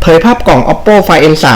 เผยภาพกล่อง Oppo Find N3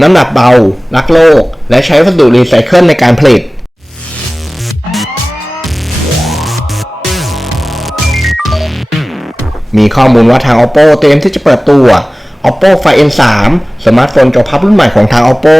น้ำหนักเบา รักโลก และใช้วัสดุรีไซเคิลในการผลิต มีข้อมูลว่าทาง Oppo เตรียมที่จะเปิดตัว Oppo Find N3 สมาร์ทโฟนจอพับรุ่นใหม่ของทาง Oppo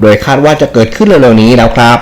โดยคาดว่าจะเกิดขึ้นเร็วๆนี้แล้วครับ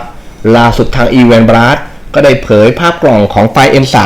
ล่าสุดทาง e v e n b r a d ก็ได้เผยภาพกล่องของ Find N3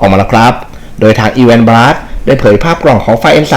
ออกมาแล้วครับ โดยทาง e v e n b r a d ได้เผยภาพกล่องของ Find N3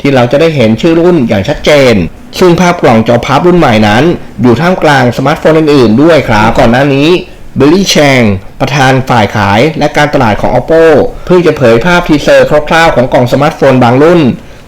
ที่เราจะได้เห็นชื่อรุ่นอย่างชัดเจน ซึ่งภาพกล่องจอพับรุ่นใหม่นั้น อยู่ท่ามกลางสมาร์ทโฟนอื่นๆ ด้วยครับก่อนหน้านี้เบลลี่แชงประธานฝ่ายขายและการตลาดของ Oppo เพิ่งจะเผยภาพทีเซอร์คร่าวๆของกล่องสมาร์ทโฟนบางรุ่น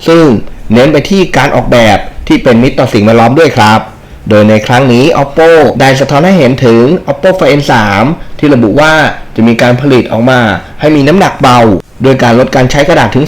ซึ่งเน้นไปที่การออกแบบที่เป็นมิตรต่อสิ่งแวดล้อมด้วยครับ โดยในครั้งนี้ Oppo ได้สะท้อนให้เห็นถึง Oppo Find 3ที่ระบุว่าจะมีการผลิตออกมาให้มีน้ำหนักเบา โดยการลดการใช้กระดาษถึง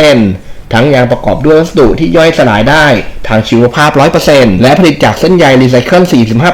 30% ทั้งยังประกอบด้วยวัสดุที่ย่อยสลายได้ ทางชีวภาพ 100%และผลิตจากเส้นใยรีไซเคิล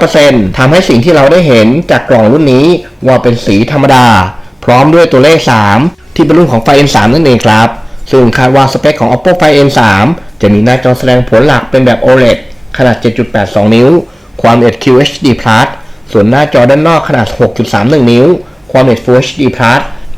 45%ทำให้สิ่งที่เราได้เห็นจากกล่องรุ่นนี้ว่าเป็นสีธรรมดา พร้อมด้วยตัวเลข 3 ที่เป็นรุ่นของ Find N3 นั่นเองครับ ซึ่งคาดว่าสเปคของ Oppo Find N3 จะมีหน้าจอแสดงผลหลักเป็นแบบ OLED ขนาด 7.82 นิ้ว ความละเอียด QHD+ ส่วนหน้าจอด้านนอกขนาด 6.31 นิ้ว ความละเอียด Full HD+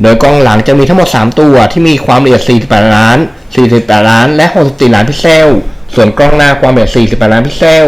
โดยกล้องหลังจะมีทั้งหมด 3 ตัวที่มีความละเอียด 48 ล้าน 48 ล้าน และ 64 ล้านพิกเซล ส่วนกล้องหน้าความละเอียด 48 ล้านพิกเซล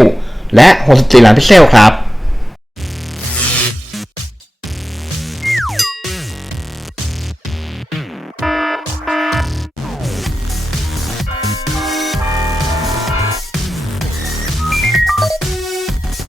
และ 64 ล้านพิกเซลครับ